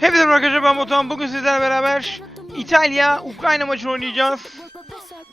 Hepinize arkadaşlar ben Batuhan. Bugün sizlerle beraber İtalya Ukrayna maçını oynayacağız.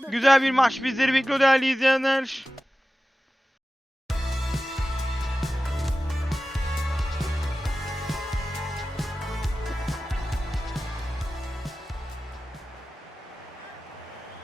Güzel bir maç bizleri bekliyor değerli izleyenler.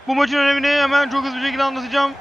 Bu maçın önemini hemen çok hızlı bir şekilde anlatacağım.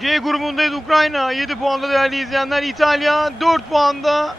C grubundayız Ukrayna 7 puanda değerli izleyenler. İtalya 4 puanda.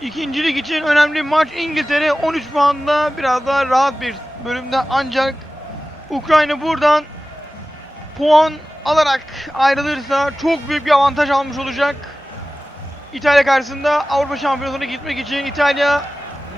İkincilik için önemli maç. İngiltere 13 puanda biraz daha rahat bir bölümde ancak Ukrayna buradan puan alarak ayrılırsa çok büyük bir avantaj almış olacak. İtalya karşısında Avrupa Şampiyonası'na gitmek için İtalya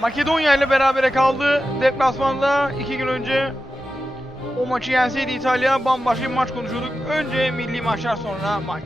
Makedonya ile berabere kaldı. Deplasmanda 2 gün önce o maçı yenseydi İtalya bambaşka bir maç konuşuyorduk. Önce milli maçlar sonra maç.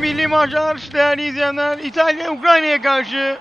Milli maçlar değerli izleyenler İtalya Ukrayna'ya karşı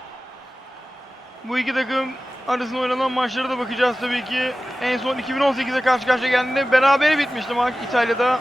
bu iki takım arasında oynanan maçlara da bakacağız tabii ki. En son 2018'e karşı karşıya geldiğinde berabere bitmişti maç İtalya'da.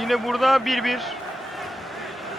Yine burada 1-1.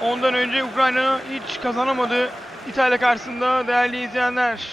Ondan önce Ukrayna hiç kazanamadı İtalya karşısında değerli izleyenler.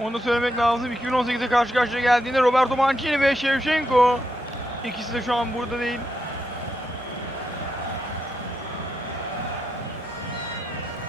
Onu da söylemek lazım. 2018'e karşı karşıya geldiğinde Roberto Mancini ve Shevchenko ikisi de şu an burada değil.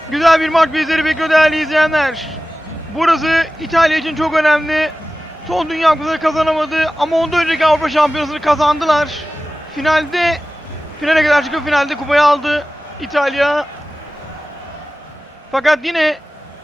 Güzel bir maç bizleri bekliyor değerli izleyenler. Burası İtalya için çok önemli. Son Dünya Kupası kazanamadı ama ondan önceki Avrupa Şampiyonası'nı kazandılar. Finalde, finale kadar çıkıp finalde kupayı aldı İtalya. Fakat yine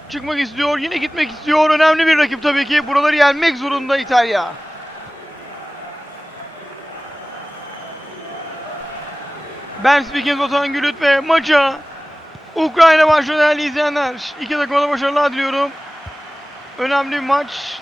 çıkmak istiyor, yine gitmek istiyor. Önemli bir rakip tabii ki. Buraları yenmek zorunda İtalya. Ben Spikin Batuhan Gülüt ve maça Ukrayna başlıyor değerli izleyenler. İki takıma da başarılar diliyorum. Önemli bir maç.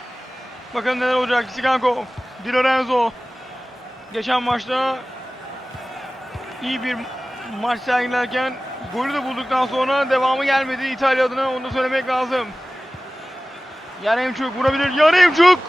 Bakalım neler olacak. Siganko, Di Lorenzo. Geçen maçta iyi bir maç sergilerken golü de bulduktan sonra devamı gelmedi İtalya adına onu da söylemek lazım. Yaremçuk vurabilir. Yaremçuk!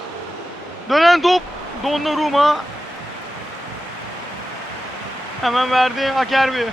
Dönen top Donnarumma. Hemen verdi Akerbi.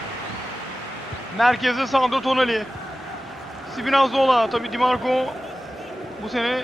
Merkezde Sandro Tonali. Spinazzola. Tabi Di Marco bu sene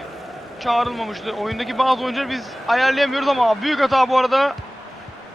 çağrılmamıştı. Oyundaki bazı oyuncuları biz ayarlayamıyoruz ama büyük hata bu arada.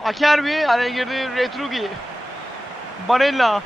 Akerbi araya girdi. Retrugi. Barella.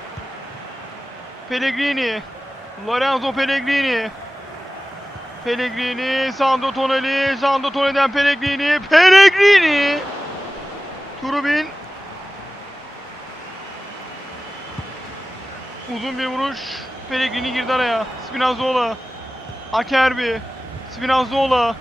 Pellegrini. Lorenzo Pellegrini. Pellegrini, Sandro Tonali, Sandro Tonali'den Pellegrini, Pellegrini! Trubin, Uzun bir vuruş. Pellegrini girdi araya. Spinazzola. Akerbi. Spinazzola.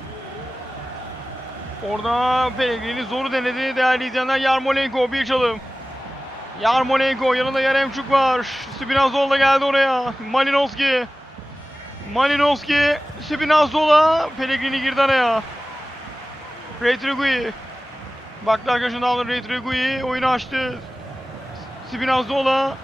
Orada Pellegrini zoru denedi. Değerli izleyenler Yarmolenko bir çalım. Yarmolenko yanında Yaremçuk var. Spinazzola geldi oraya. Malinowski. Malinowski. Spinazzola. Pellegrini girdi araya. Retrigui. Baktı arkadaşını aldı Retrigui. Oyunu açtı. Spinazzola.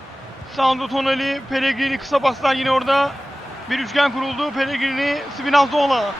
Sandro Tonali, Pellegrini kısa paslar yine orada. Bir üçgen kuruldu. Pellegrini, Spinazzola.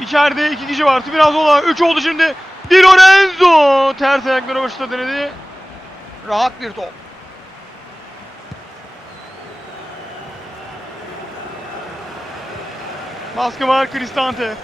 İçeride iki kişi var. Spinazzola 3 oldu şimdi. Di Lorenzo ters ayakları başında denedi. Rahat bir top. Baskı var Cristante.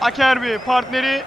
Akerbi partneri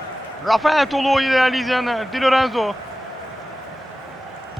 Rafael Toloi değerli izleyenler. Di Lorenzo.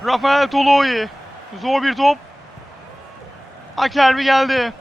Rafael Toloi. Zor bir top. Akerbi geldi.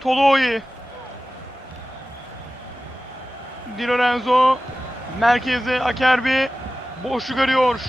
Toloi. Di Lorenzo. Merkezde Akerbi. Boşluk arıyor.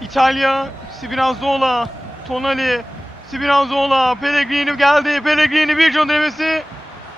İtalya. Spinazzola. Tonali. Spinazzola. Pellegrini geldi. Pellegrini bir can denemesi.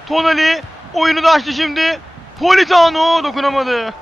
Tonali. Oyunu da açtı şimdi. Politano dokunamadı.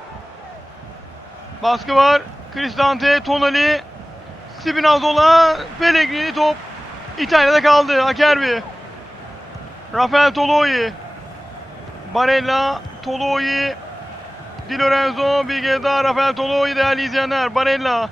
Baskı var. Cristante, Tonali, Spinazzola, Pellegrini top İtalya'da kaldı. Akerbi. Rafael Toloi. Barella, Toloi. Di Lorenzo bir kez daha Rafael Toloi değerli izleyenler. Barella.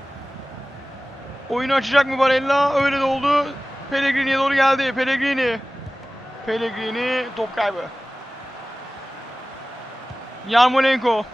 Oyunu açacak mı Barella? Öyle de oldu. Pellegrini'ye doğru geldi. Pellegrini. Pellegrini top kaybı. Yarmolenko.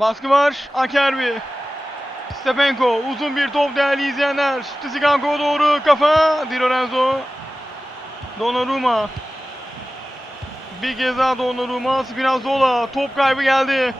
Baskı var. Akerbi. Stepenko. Uzun bir top değerli izleyenler. Tsiganko'ya doğru kafa. Di Lorenzo. Donnarumma. Bir kez daha Donnarumma. Spinazzola. Top kaybı geldi.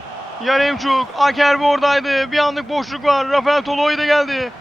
Yaremçuk. Akerbi oradaydı. Bir anlık boşluk var. Rafael Toloi de geldi.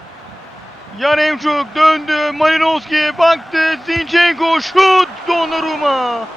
Yaremçuk döndü. Malinowski baktı. Zinchenko şut. Donnarumma.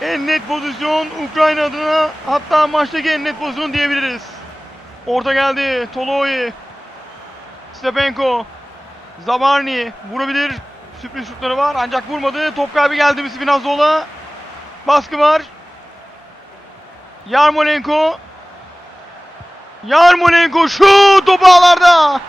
En net pozisyon Ukrayna adına hatta maçtaki en net pozisyon diyebiliriz. Orta geldi. Toloi. Stepenko. Zabarni vurabilir. Sürpriz şutları var ancak vurmadı. Top kaybı geldi mi Spinazzola. Baskı var. Yarmolenko. Yarmolenko şut top ağlarda.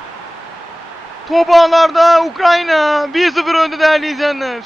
Top ağlarda Ukrayna 1-0 önde değerli izleyenler.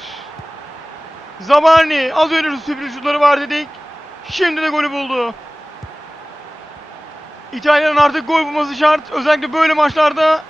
Zabarni az önce sürpriz şutları var dedik. Şimdi de golü buldu. İtalya'nın artık gol bulması şart. Özellikle böyle maçlarda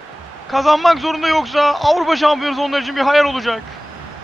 kazanmak zorunda yoksa Avrupa şampiyonası onlar için bir hayal olacak.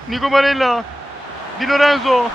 Nico Barella. Di Lorenzo.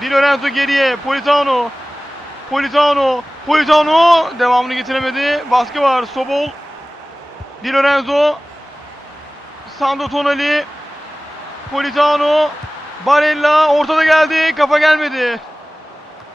Di Lorenzo geriye. Politano. Politano. Politano devamını getiremedi. Baskı var. Sobol. Di Lorenzo. Sandro Tonali. Politano. Barella ortada geldi. Kafa gelmedi.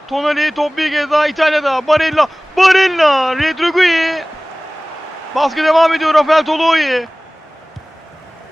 Tonali top bir kez daha İtalya'da. Barella. Barella. Redrugui. Baskı devam ediyor Rafael Toloi.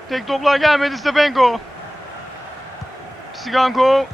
Tek toplar gelmedi Stepenko. Siganko.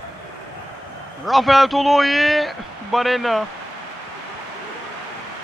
Rafael Toloi. Barella.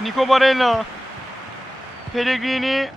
Nico Barella. Pellegrini.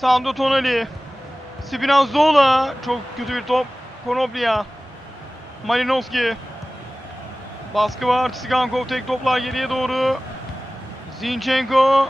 Sandro Tonali. Spinazzola. Çok kötü bir top. Konoplia. Malinowski. Baskı var. Tsigankov tek toplar geriye doğru. Zinchenko.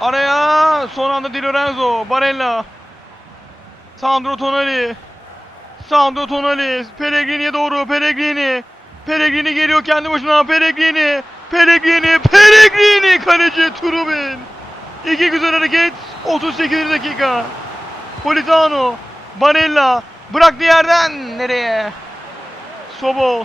Araya son anda Di Lorenzo. Barella. Sandro Tonali. Sandro Tonali. Pellegrini'ye doğru. Pellegrini. Pellegrini geliyor kendi başına. Pellegrini. Pellegrini. Pellegrini. Kaleci Trubin. İki güzel hareket. 38 dakika. Politano. Barella. Bıraktı yerden. Nereye? Sobol.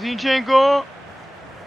Zinchenko.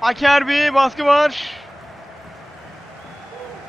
Akerbi baskı var.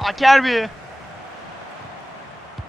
Akerbi.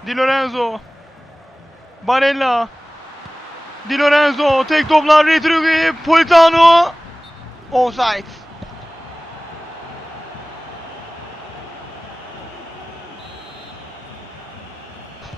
Di Lorenzo. Barella. Di Lorenzo tek toplar Retrugui. Politano. Offside.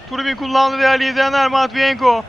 Trubin kullandı değerli izleyenler Matvienko.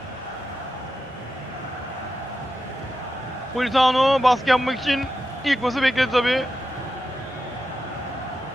Politano baskı yapmak için ilk pası bekledi tabi.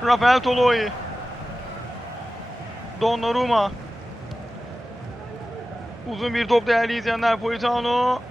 Rafael Toloi. Donnarumma. Uzun bir top değerli izleyenler Politano.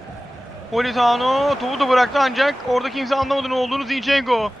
Politano topu da bıraktı ancak orada kimse anlamadı ne olduğunu Zinchenko.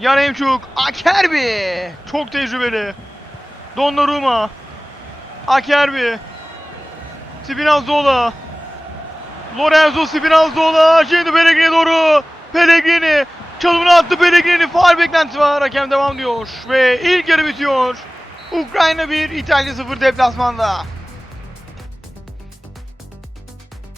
Yaremçuk. Akerbi. Çok tecrübeli. Donnarumma. Akerbi. Spinazzola. Lorenzo Spinazzola. Şimdi Pellegrini doğru. Pellegrini. Çalımını attı Pellegrini. Faal beklentisi var. Hakem devam diyor. Ve ilk yarı bitiyor. Ukrayna 1, İtalya 0 deplasmanda.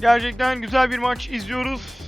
Gerçekten güzel bir maç izliyoruz.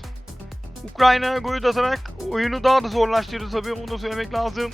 Ukrayna golü atarak oyunu daha da zorlaştırdı tabii onu da söylemek lazım.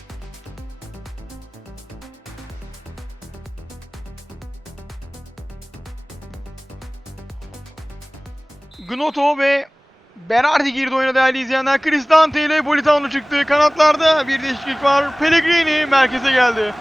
Gnotto ve Berardi girdi oyuna değerli izleyenler. Cristante ile Politano çıktı. Kanatlarda bir değişiklik var. Pellegrini merkeze geldi.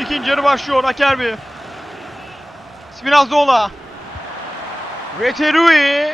İkinci yarı başlıyor. Akerbi. Spinazzola. Reterui.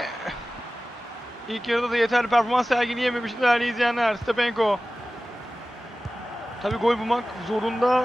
İlk yarıda da yeterli performans sergileyememişti değerli izleyenler. Stepenko. Tabi gol bulmak zorunda.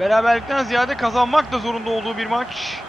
Beraberlikten ziyade kazanmak da zorunda olduğu bir maç.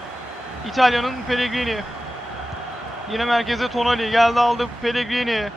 İtalya'nın Pellegrini. Yine merkeze Tonali geldi aldı Pellegrini.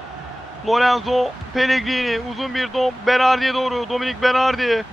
Lorenzo Pellegrini uzun bir top Berardi'ye doğru. Dominik Berardi.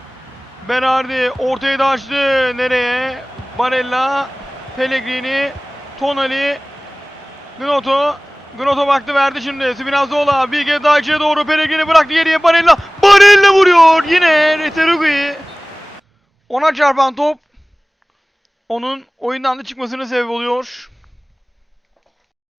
Berardi ortaya da açtı. Nereye? Barella, Pellegrini, Tonali, Gnotto, Gnotto baktı verdi şimdi. Spinazzola bir kez daha içeri doğru Pellegrini bıraktı geriye Barella. Barella vuruyor yine Reterugi. Ona çarpan top onun oyundan da çıkmasına sebep oluyor.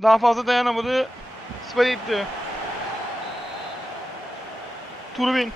Daha fazla dayanamadı. Spalletti. Turbin.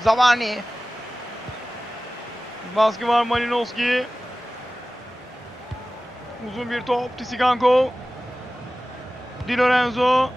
Zavani. Baskı var Malinowski. Uzun bir top. Tisiganko. Di Lorenzo.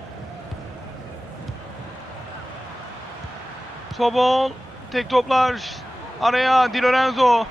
Sobol. Tek toplar. Araya Di Lorenzo.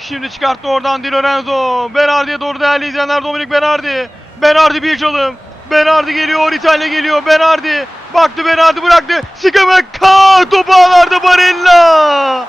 Şimdi çıkarttı oradan Di Lorenzo. Berardi'ye doğru değerli izleyenler Dominik Berardi. Berardi bir çalım. Berardi geliyor. İtalya geliyor. Berardi. Baktı Berardi bıraktı. Sikamekka. Topu ağlarda Barella.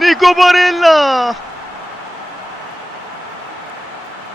Nico Barella.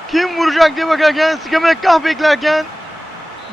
Kim vuracak diye bakarken Sikamekka beklerken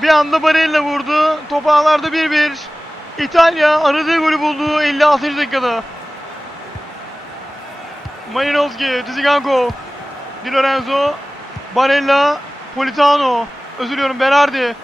bir anda Barella vurdu. Top ağlarda 1-1. İtalya aradığı golü buldu 56. dakikada. Malinowski, Tiziganko, Di Lorenzo, Barella, Politano, özür diliyorum Berardi,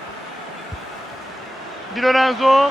Di Lorenzo,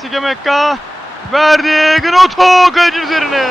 Sigemekka, verdi, Gnotto kaleci üzerine,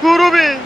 Turubin,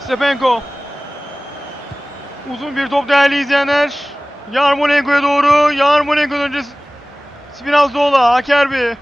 Stepenko, uzun bir top değerli izleyenler, Yarmolenko'ya doğru, Yarmolenko'dan önce Spinazzola, Akerbi,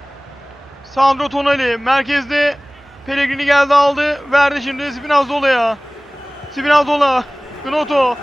Sandro Tonali merkezde Pellegrini geldi aldı verdi şimdi Spinazzola'ya Spinazzola Gnotto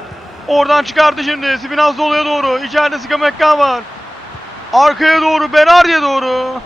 oradan çıkardı şimdi Spinazzola'ya doğru. İçeride Skamekka var. Arkaya doğru Berardi'ye doğru.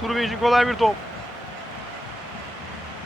Turbin için kolay bir top.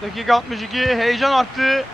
Dakika 62 heyecan arttı.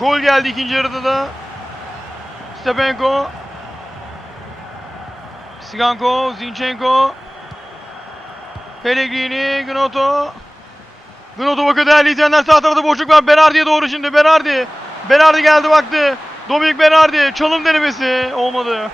Gol geldi ikinci yarıda da. Stepenko Siganko, Zinchenko Pellegrini, Gnotto. Gnotto bakıyor değerli izleyenler sağ tarafta boşluk var. Berardi'ye doğru şimdi Berardi. Berardi geldi baktı. Dominik Berardi çalım denemesi olmadı.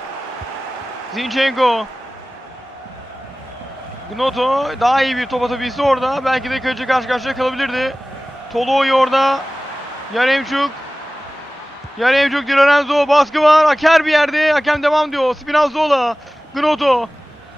Zinchenko. Gnotto daha iyi bir top atabilse orada. Belki de kaleci karşı karşıya kalabilirdi. Toloi orada. Yaremçuk. Yaremçuk Di Lorenzo baskı var. Aker bir yerde. Hakem devam diyor. Spinazzola. Gnotto.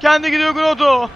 Kendi gidiyor Gnotto.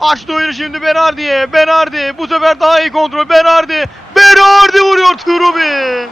Açtı oyunu şimdi Berardi'ye. Berardi bu sefer daha iyi kontrol. Berardi. Berardi vuruyor Trubin.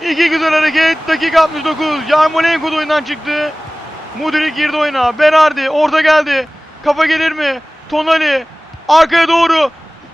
İki güzel hareket. Dakika 69. Yarmolenko da oyundan çıktı. Mudrik girdi oyuna. Berardi orta geldi. Kafa gelir mi? Tonali. Arkaya doğru.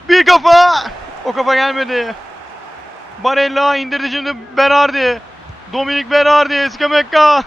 Bir kafa. O kafa gelmedi. Barella indirdi şimdi Berardi. Dominik Berardi. Skamekka.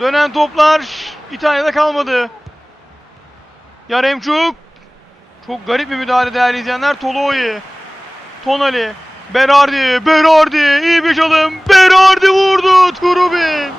Dönen toplar İtalya'da kalmadı. Yaremçuk. Çok garip bir müdahale değerli izleyenler. Toloi. Tonali. Berardi. Berardi. iyi bir çalım. Berardi vurdu. Turubin.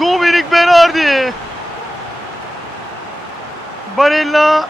Dominik Berardi. Barella.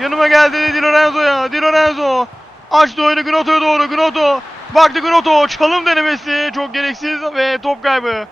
Yanıma geldi Di Lorenzo'ya. Di Lorenzo. Açtı oyunu Gnotto'ya doğru. Gnotto. Baktı Gnotto. Çalım denemesi. Çok gereksiz ve top kaybı.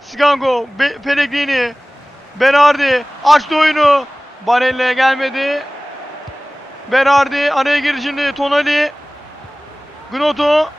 Skango. Pellegrini. Berardi açtı oyunu. Barella'ya gelmedi. Berardi araya girdi şimdi. Tonali. Gnotto.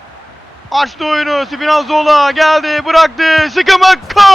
Açtı oyunu. Spinazzola geldi. Bıraktı. Skamaka.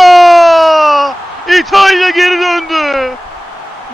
İtalya geri döndü.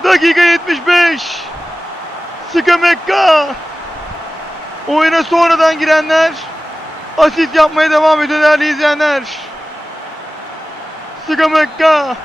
Dakika 75. Skamaka. Oyuna sonradan girenler asist yapmaya devam ediyor değerli izleyenler. Skamaka.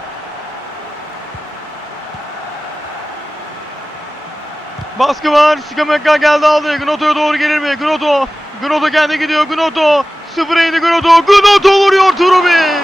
Baskı var. Sikamekka geldi aldı. Gnotto'ya doğru gelir mi? Gnotto. Gnotto kendi gidiyor. Gnotto. Sıfıra indi Gnotto. Gnotto vuruyor Turubin.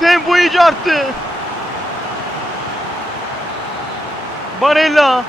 Tempo iyice arttı. Barella.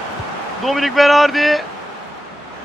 Dominik Berardi.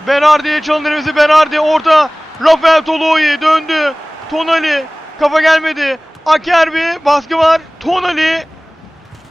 Berardi'ye çalın denemesi Berardi. Orta. Rafael Toloi döndü. Tonali. Kafa gelmedi. Akerbi. Baskı var. Tonali.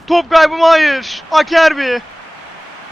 Top kaybı? Hayır. Akerbi.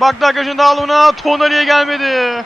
Baktı arkadaşın dağılımına. Tonali'ye gelmedi.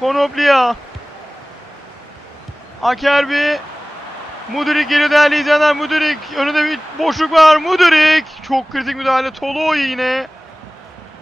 Konoplia. Akerbi. Mudurik geliyor değerli izleyenler. Mudurik. Önünde bir boşluk var. Mudurik. Çok kritik müdahale. Toloi yine.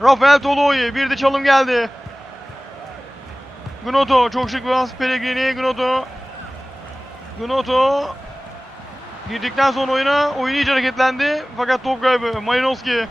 Rafael Toloi. Bir de çalım geldi. Gnotto. Çok şık bir pas. Pellegrini. Gnotto. Gnotto. Girdikten sonra oyuna. Oyun iyice hareketlendi. Fakat top kaybı. Malinowski.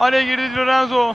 Araya girdi Di Lorenzo.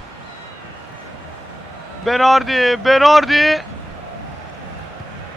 Berardi. Berardi.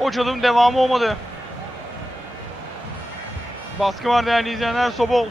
O çalım devamı olmadı. Baskı var değerli izleyenler. Sobol.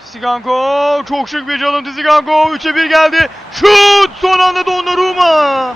Tsiganko. Çok şık bir çalım Tsiganko. 3'e 1 geldi. Şut! Son anda Donnarumma.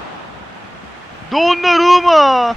Donnarumma.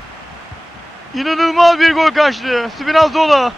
İnanılmaz bir gol kaçtı. Spinazzola.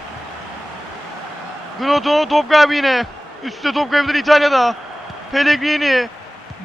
Gnotto top kaybı yine. Üstte top kaybıdır İtalya'da. Pellegrini.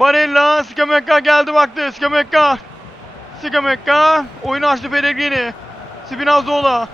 Barella. Scamacca geldi baktı. Scamacca. Scamacca. Oyunu açtı Pellegrini. Spinazzola.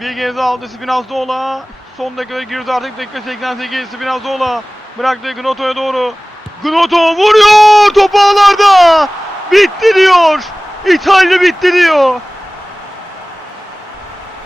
Bir kez aldı Spinazzola. Son dakikada giriyoruz artık dakika 88. Spinazzola bıraktı Gnotto'ya doğru. Gnotto vuruyor top ağlarda. Bitti diyor. İtalya bitti diyor.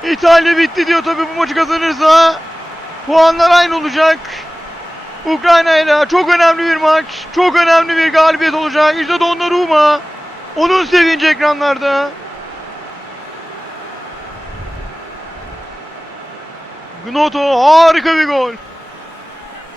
İtalya bitti diyor tabii bu maçı kazanırsa. Puanlar aynı olacak. Ukrayna ile çok önemli bir maç. Çok önemli bir galibiyet olacak. İşte Donnarumma. Onun sevinci ekranlarda. Gnotto harika bir gol.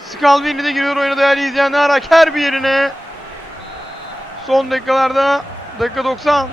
Scalvini de giriyor oyuna değerli izleyenler. Haker bir yerine. Son dakikalarda. Dakika 90.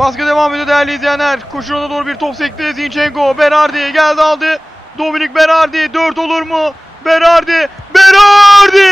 Baskı devam ediyor değerli izleyenler. Koşuna doğru bir top sekti. Zinchenko. Berardi geldi aldı. Dominik Berardi. 4 olur mu? Berardi. Berardi!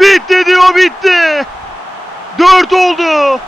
Bitti diyor bitti. 4 oldu.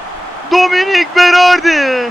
Dominik Berardi.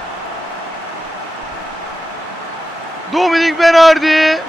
Dominik Berardi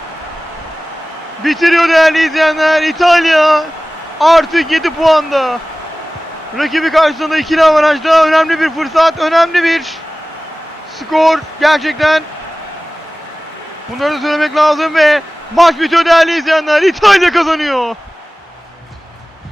bitiriyor değerli izleyenler. İtalya artık 7 puanda. Rakibi karşısında ikili avarajda önemli bir fırsat, önemli bir skor gerçekten. Bunları söylemek lazım ve maç bitiyor değerli izleyenler. İtalya kazanıyor.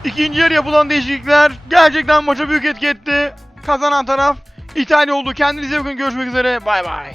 İkinci yarı yapılan değişiklikler gerçekten maça büyük etki etti. Kazanan taraf İtalya oldu. Kendinize bakın. Görüşmek üzere. Bay bay.